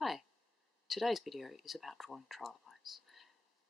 Hi, today's video is about drawing trilobites.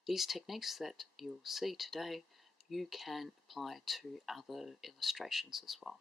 These techniques that you'll see today you can apply to other illustrations as well.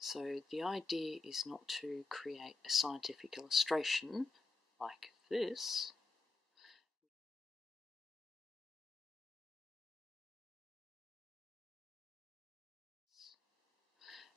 So the idea is not to create a scientific illustration like this,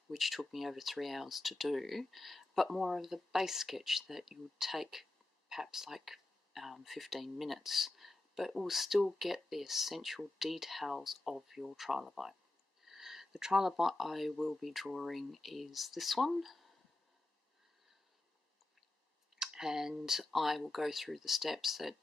which took me over three hours to do, but more of a base sketch that you would take perhaps like um, 15 minutes, but will still get the essential details of your trilobite. The trilobite I will be drawing is this one, and I will go through the steps that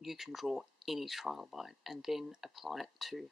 you can draw any trilobite and then apply it to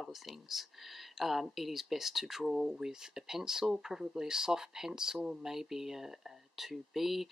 other things. Um, it is best to draw with a pencil, preferably a soft pencil, maybe a, a 2B,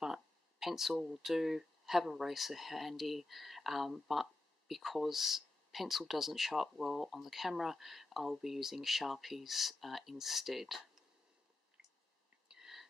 but pencil will do. Have a eraser handy, um, but because pencil doesn't show up well on the camera, I'll be using Sharpies uh, instead.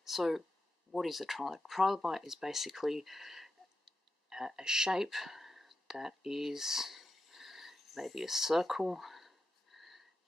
So what is a trilobite? Trilobite is basically a, a shape that is maybe a circle,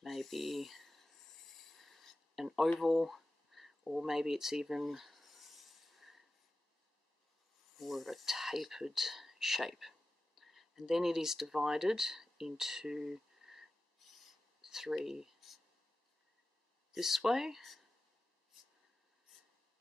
maybe an oval, or maybe it's even more of a tapered shape. And then it is divided into three this way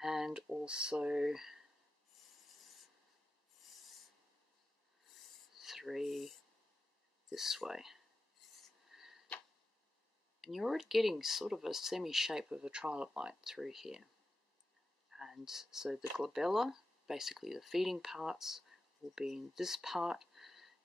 and also three this way. And you're already getting sort of a semi-shape of a trilobite through here. And so the glabella, basically the feeding parts, will be in this part.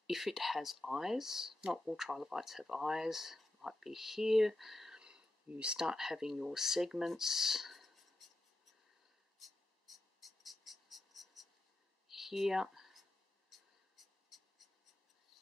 If it has eyes, not all trilobites have eyes, might be here. You start having your segments here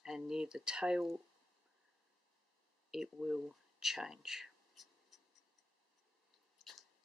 and near the tail it will change.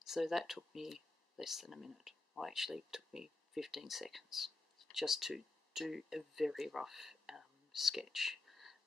So that took me less than a minute. Well, actually, it took me 15 seconds just to do a very rough um, sketch.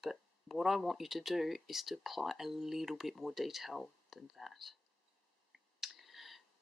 But what I want you to do is to apply a little bit more detail than that.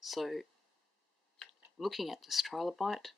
So, looking at this trilobite,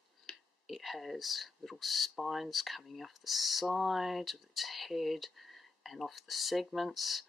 it has little spines coming off the side of its head and off the segments.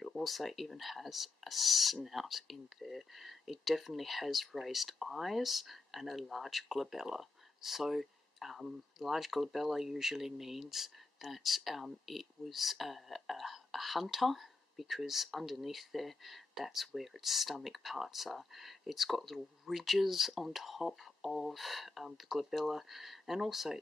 It also even has a snout in there. It definitely has raised eyes and a large glabella. So um, large glabella usually means that um, it was a, a, a hunter because underneath there that's where its stomach parts are. It's got little ridges on top of um, the glabella and also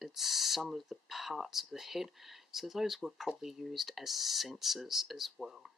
it's some of the parts of the head so those were probably used as sensors as well.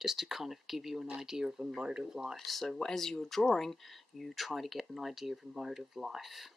Just to kind of give you an idea of a mode of life. So as you're drawing, you try to get an idea of a mode of life.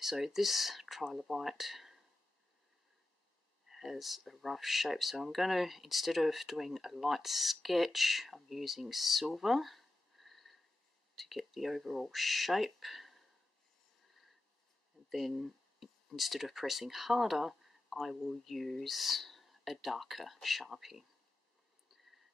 So this trilobite has a rough shape. So I'm going to, instead of doing a light sketch, I'm using silver to get the overall shape. And then instead of pressing harder, I will use a darker Sharpie.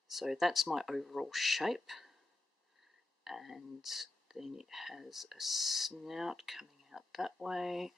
So that's my overall shape. And then it has a snout coming out that way.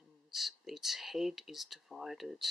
And its head is divided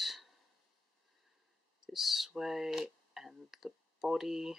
this way and the body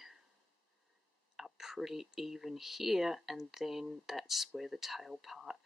are pretty even here and then that's where the tail part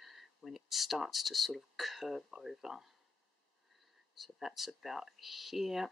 when it starts to sort of curve over. So that's about here.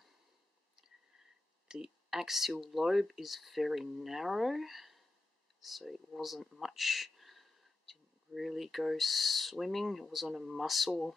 The axial lobe is very narrow so it wasn't much didn't really go swimming. It wasn't a muscle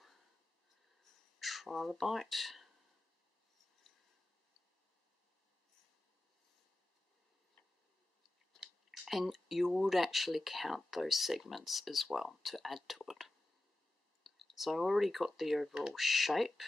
trilobite. And you would actually count those segments as well to add to it. So I already got the overall shape.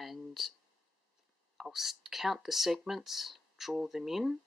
and I'll count the segments, draw them in,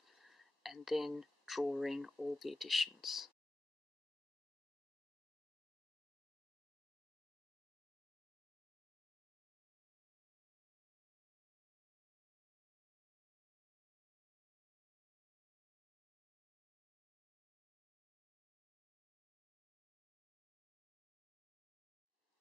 and then draw in all the additions.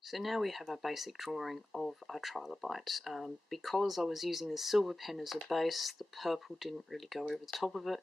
So now we have our basic drawing of our trilobite. Um, because I was using the silver pen as a base, the purple didn't really go over the top of it.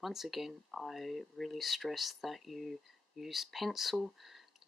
Once again, I really stress that you use pencil,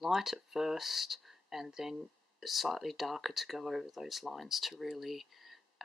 light at first, and then slightly darker to go over those lines to really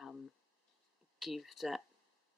um, give that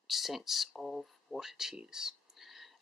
sense of what it is.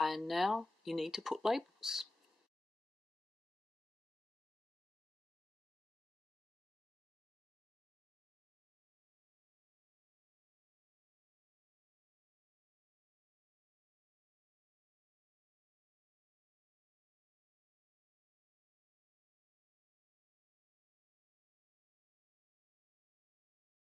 And now you need to put labels.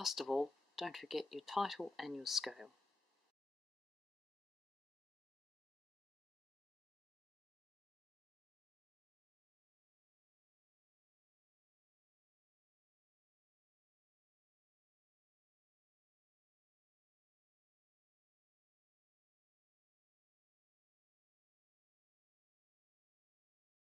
Last of all, don't forget your title and your scale.